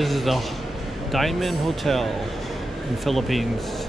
This is the Diamond Hotel in Philippines.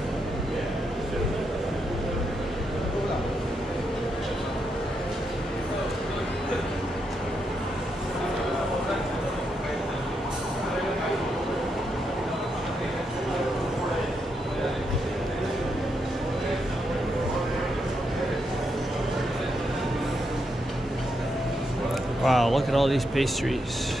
Wow, look at all these pastries.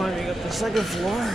Climbing up the second floor.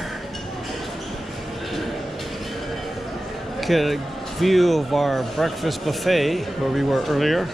Get a view of our breakfast buffet where we were earlier.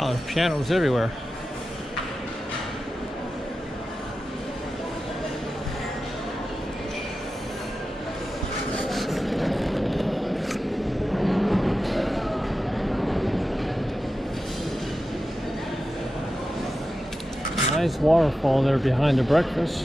Oh, there's pianos everywhere. Nice waterfall there behind the breakfast.